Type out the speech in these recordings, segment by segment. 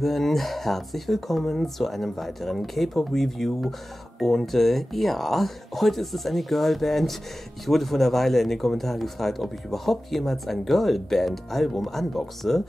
Lieben, herzlich willkommen zu einem weiteren K-Pop Review und äh, ja, heute ist es eine Girlband. Ich wurde vor einer Weile in den Kommentaren gefragt, ob ich überhaupt jemals ein Girlband Album unboxe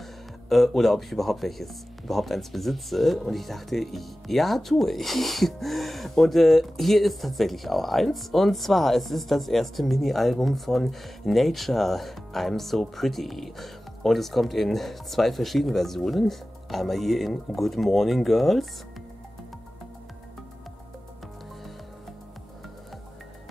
äh, oder ob ich überhaupt welches überhaupt eins besitze und ich dachte, ja, tue ich. Und äh, hier ist tatsächlich auch eins und zwar es ist das erste Mini-Album von Nature I'm So Pretty und es kommt in zwei verschiedenen Versionen. Einmal hier in Good Morning Girls.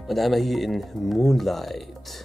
Und einmal hier in Moonlight.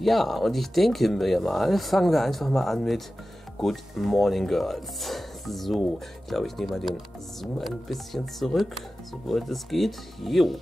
Ja, und ich denke mir mal, fangen wir einfach mal an mit Good Morning Girls. So, ich glaube, ich nehme mal den Zoom ein bisschen zurück, so gut es geht. Jo.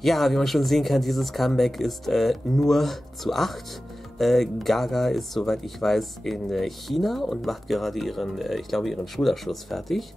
Ja, wie man schon sehen kann, dieses Comeback ist äh, nur zu 8. Äh, Gaga ist, soweit ich weiß, in äh, China und macht gerade ihren, äh, ich glaube, ihren Schulabschluss fertig.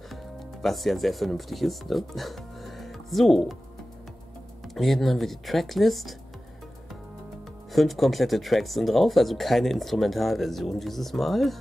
Was ja sehr vernünftig ist. Ne? So. Hier haben wir die Tracklist. Fünf komplette Tracks sind drauf, also keine Instrumentalversion dieses Mal.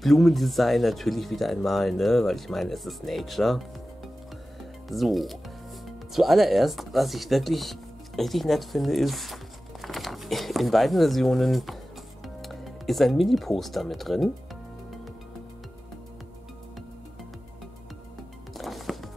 Blumendesign natürlich wieder einmal, ne? Weil ich meine, es ist Nature. So, zuallererst, was ich wirklich richtig nett finde, ist, in beiden Versionen ist ein Mini-Poster mit drin.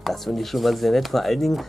Das finde ich schon mal sehr nett. Vor allen Dingen,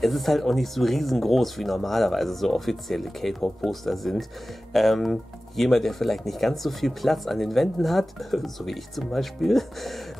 es ist halt auch nicht so riesengroß, wie normalerweise so offizielle K-Pop-Poster sind. Ähm, jemand, der vielleicht nicht ganz so viel Platz an den Wänden hat, so wie ich zum Beispiel,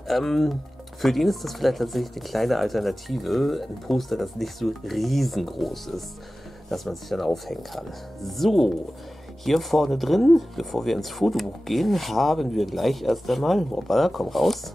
ähm, für den ist das vielleicht tatsächlich eine kleine Alternative, ein Poster, das nicht so riesengroß ist, dass man sich dann aufhängen kann. So, hier vorne drin, bevor wir ins Fotobuch gehen, haben wir gleich erst einmal, hoppala, komm raus,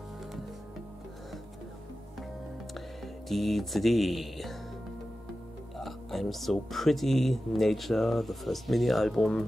die CD. I'm So Pretty, Nature, the first Mini-Album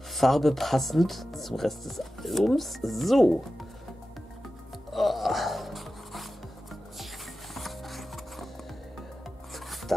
Farbe passend zum Rest des Albums. So.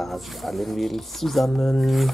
Da sind alle Mädels zusammen.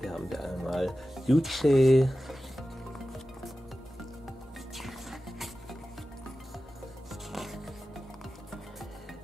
Hier haben wir einmal Yuche.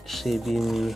Shebin.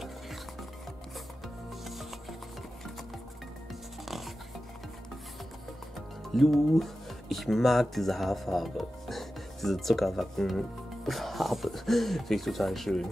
Lu, ich mag diese Haarfarbe. diese Zuckerwattenfarbe. Finde ich total schön.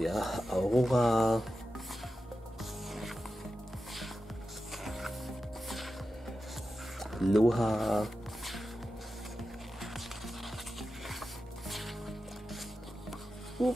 Wir Aurora. Loha.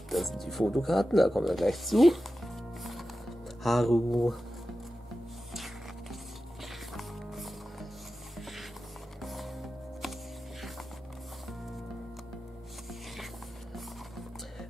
Das sind die Fotokarten, da kommen wir gleich zu. Haru.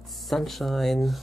Sunshine.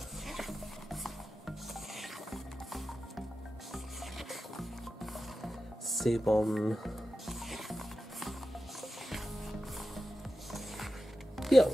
Sebom. Ja,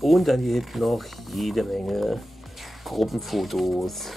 Und dann hier hinten noch jede Menge Gruppenfotos.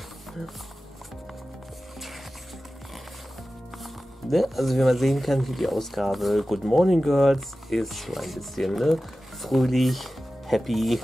Ne? Also wie man sehen kann, hier die Ausgabe Good Morning Girls ist so ein bisschen ne? fröhlich, happy,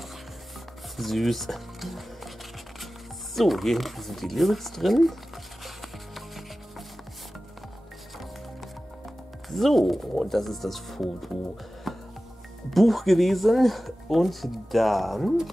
süß. So, hier hinten sind die Lyrics drin. So, und das ist das Foto Buch gewesen und dann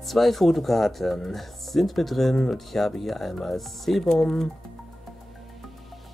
zwei Fotokarten sind mit drin und ich habe hier einmal Sebom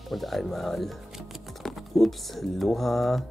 und einmal ups, Loha.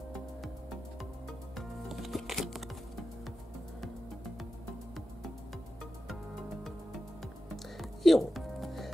Jo,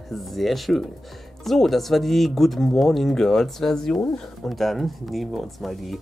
sehr schön. So, das war die Good Morning Girls Version und dann nehmen wir uns mal die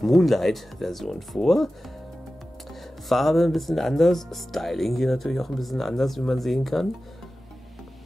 Moonlight-Version vor. Farbe ein bisschen anders, Styling hier natürlich auch ein bisschen anders, wie man sehen kann.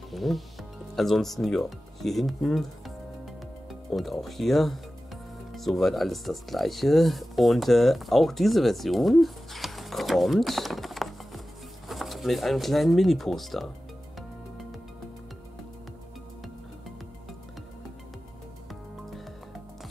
Hm. Ansonsten, ja, hier hinten Und auch hier soweit alles das gleiche. Und äh, auch diese Version kommt mit einem kleinen Mini-Poster.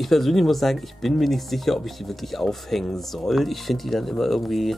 Ich persönlich muss sagen, ich bin mir nicht sicher, ob ich die wirklich aufhängen soll. Ich finde die dann immer irgendwie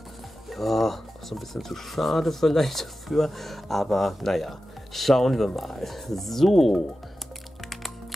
ja, so ein bisschen zu schade vielleicht dafür. Aber naja, schauen wir mal. So,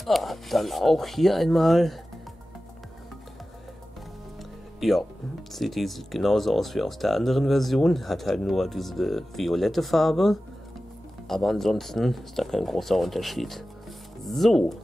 ah, dann auch hier einmal. Ja, CD sieht genauso aus wie aus der anderen Version. Hat halt nur diese violette Farbe. Aber ansonsten ist da kein großer Unterschied. So,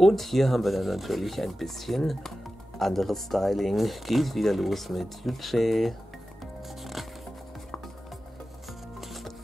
Und hier haben wir dann natürlich ein bisschen anderes Styling. Geht wieder los mit Yuche.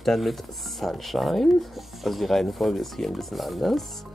Dann mit Sunshine. Also die Reihenfolge ist hier ein bisschen anders.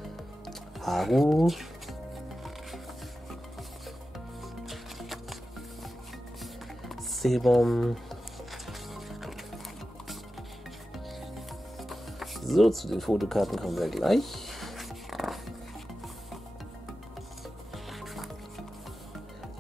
Haru. Sebum. So, zu den Fotokarten kommen wir gleich.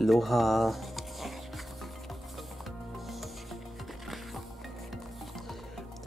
Loha.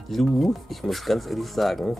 Lu, ich muss ganz ehrlich sagen,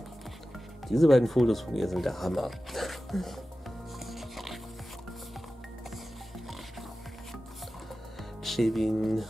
diese beiden Fotos von ihr sind der Hammer. Chevin.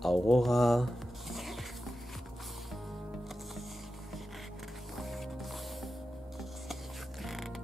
Aurora.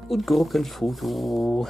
Und Gurkenfoto.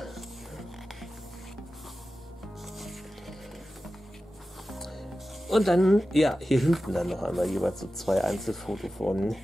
Und dann, ja, hier hinten dann noch einmal jeweils so zwei Einzelfotos von,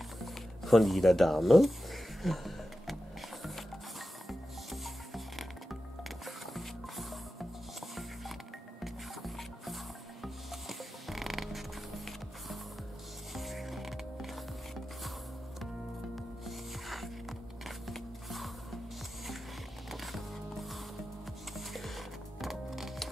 von jeder Dame.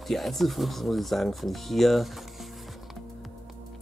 Die Einzelfotos, muss ich sagen, finde ich hier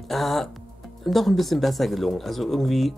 äh, noch ein bisschen besser gelungen. Also irgendwie,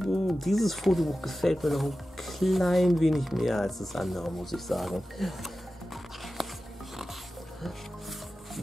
hm, dieses Fotobuch gefällt mir noch ein klein wenig mehr als das andere, muss ich sagen.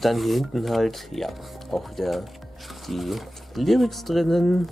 Dann hier hinten halt, ja, auch wieder die Lyrics drinnen.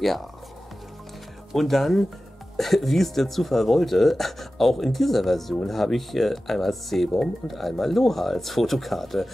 Ja. Und dann wie es der Zufall wollte, auch in dieser Version habe ich äh, einmal Sebum und einmal Loha als Fotokarte.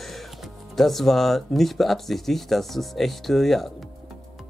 Das war nicht beabsichtigt, das ist echt, äh, ja,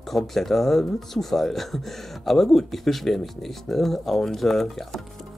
kompletter Zufall. Aber gut, ich beschwere mich nicht. Ne? Und äh, ja,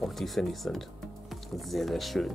auch die finde ich sind sehr, sehr schön.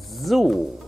So,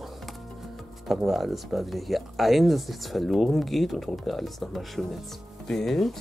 packen wir alles mal wieder hier ein, dass nichts verloren geht und drücken alles nochmal schön ins Bild.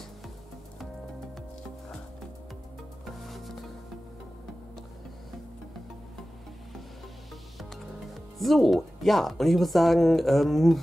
So, ja, und ich muss sagen, ähm,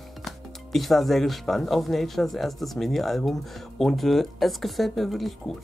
ich war sehr gespannt auf Natures erstes Mini-Album und äh, es gefällt mir wirklich gut.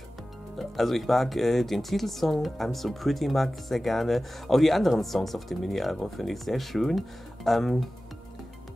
Also ich mag äh, den Titelsong I'm So Pretty mag ich sehr gerne. Auch die anderen Songs auf dem Mini-Album finde ich sehr schön. Ähm,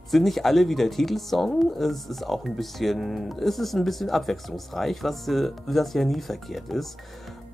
sind nicht alle wie der Titelsong. Es ist auch ein bisschen, es ist ein bisschen abwechslungsreich, was, äh, was ja nie verkehrt ist.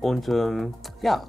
Und ähm, ja,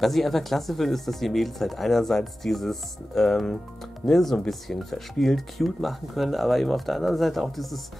was ich einfach klasse finde, ist, dass die Mädels halt einerseits dieses ähm, ne, so ein bisschen verspielt, cute machen können, aber eben auf der anderen Seite auch dieses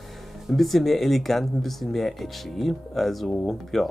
ein bisschen mehr elegant, ein bisschen mehr edgy. Also, ja.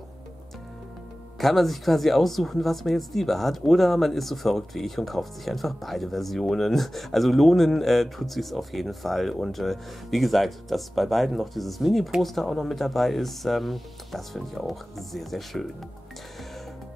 Kann man sich quasi aussuchen, was man jetzt lieber hat, oder man ist so verrückt wie ich und kauft sich einfach beide Versionen. Also lohnen äh, tut sich's auf jeden Fall. Und äh, wie gesagt, dass bei beiden noch dieses Mini-Poster auch noch mit dabei ist, ähm, das finde ich auch sehr, sehr schön.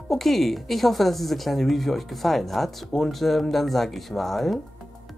Okay, ich hoffe, dass diese kleine Review euch gefallen hat und ähm, dann sage ich mal,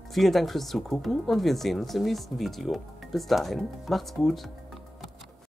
vielen Dank fürs Zugucken und wir sehen uns im nächsten Video. Bis dahin, macht's gut.